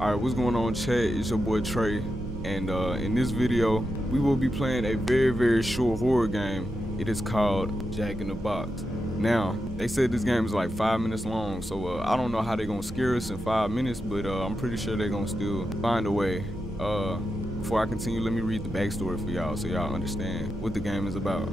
Alright, what's going on chat? It's your boy Trey. And uh, in this video, we will be playing a very, very short horror game. It is called Jack in the Box. Now, they said this game is like five minutes long, so uh, I don't know how they're gonna scare us in five minutes, but uh, I'm pretty sure they're gonna still find a way. Uh, before I continue, let me read the backstory for y'all so y'all understand what the game is about.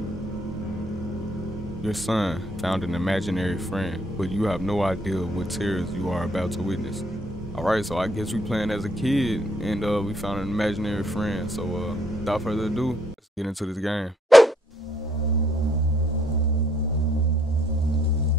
Your son found an imaginary friend, but you have no idea what terrors you are about to witness. Alright, so I guess we playing as a kid and uh, we found an imaginary friend. So uh, without further ado, let's get into this game.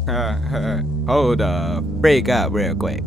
Hold up. Break up real quick.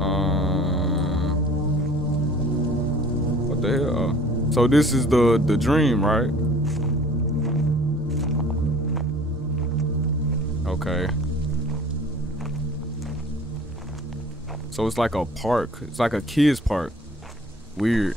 Um, what the hell? So this is the the dream, right? Okay. So it's like a park. It's like a kids park. Weird.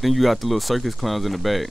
Then you got the little circus clowns in the back.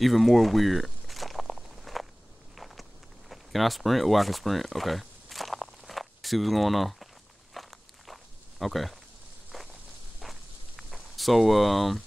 Even more weird. Can I sprint? Oh, I can sprint. Okay. See what's going on. Okay. So, um...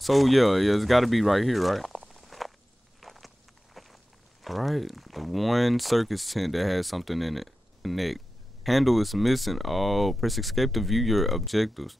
So, yeah, yeah, it's gotta be right here, right? Alright. The one circus tent that has something in it. Connect. Handle is missing. Oh, press escape to view your objectives.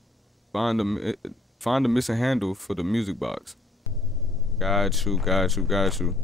Find the find the missing handle for the music box. Got you, got you, got you.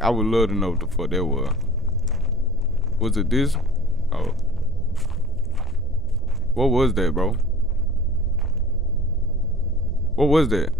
I would love to know what the fuck that was. Was it this? Oh. What was that, bro? What was that?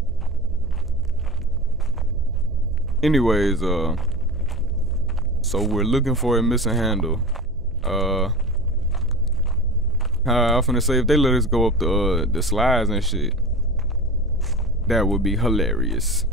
Anyways, uh so we're looking for a missing handle. Uh I'm finna say if they let us go up the uh, the slides and shit, that would be hilarious.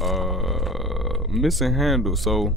Uh, missing handle. So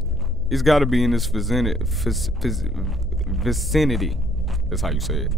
it's got to be in this vicinity. Vicinity. That's how you say it.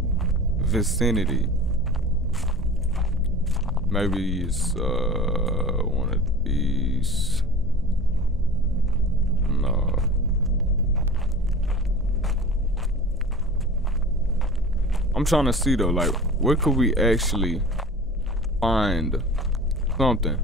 Vicinity. Maybe it's uh one of these. No. I'm trying to see though, like, where could we actually find something?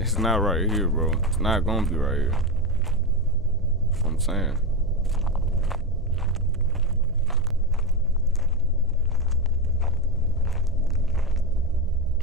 It's not right here, bro. It's not gonna be right here. I'm saying.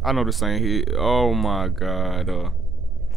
I know this ain't here. Oh my god. Uh,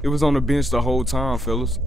it was on the bench the whole time, fellas.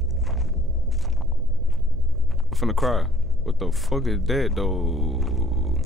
I'm finna cry. What the fuck is that though?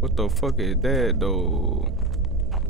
What the fuck is that though?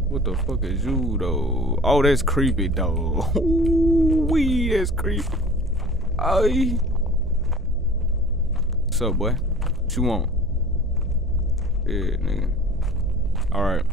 What the fuck is you though? Oh, that's creepy though. Ooh, wee, that's creepy. Aye. What's up, boy? What you want? Yeah, nigga. All right.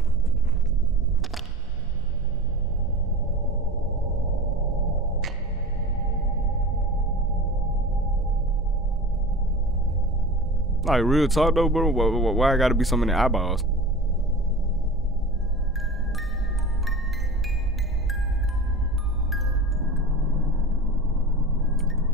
Like real talk though, bro. Why, why I gotta be so many eyeballs?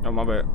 Oh my bad.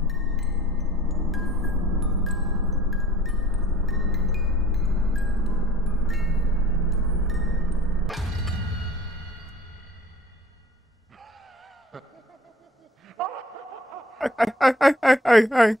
Hey, hey, hey, hey, hey,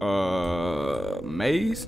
Uh, maze?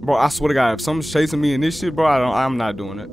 Bro, I swear to God, if someone's chasing me in this shit, bro, I don't, I'm not doing it.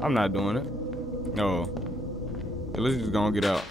I'm not doing it. No. Yeah, let's just go and get out.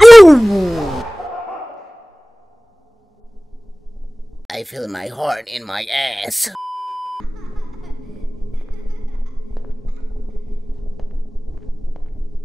Ooh! I feel my heart in my ass.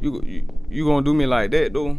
You, you you gonna do me like that though?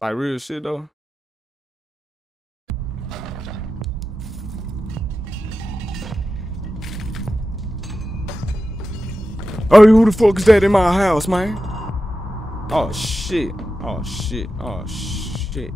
Like real shit though. Oh, who the fuck is that in my house, man? Oh shit. Oh shit. Oh shit.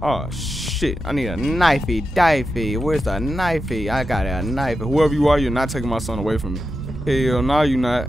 Oh shit. I need a knifey difey. Where's the knifey? I got a knife. Whoever you are, you're not taking my son away from me. Hell no, you not.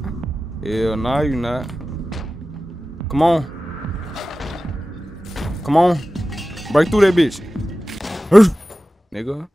Hell no, you not. Come on. Come on. Break through that bitch. Nigga.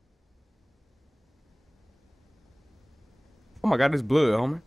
Oh my god, this blood, homie.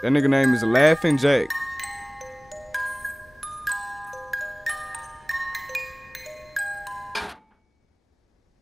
That nigga name is Laughing Jack.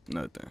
Nothing.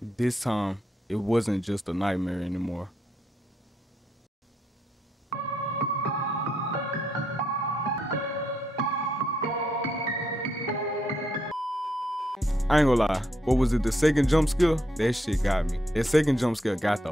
This time, it wasn't just a nightmare anymore. I ain't gonna lie. What was it? The second jump scare? That shit got me. That second jump scare got the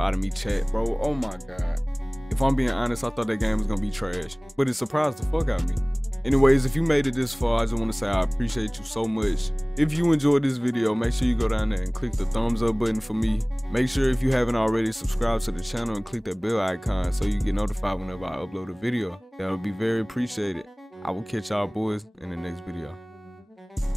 out of me chat, bro. Oh my god. If I'm being honest, I thought that game was gonna be trash. But it surprised the fuck out of me. Anyways, if you made it this far, I just want to say I appreciate you so much. If you enjoyed this video, make sure you go down there and click the thumbs up button for me. Make sure if you haven't already, subscribe to the channel and click that bell icon so you get notified whenever I upload a video. That would be very appreciated. I will catch y'all boys in the next video.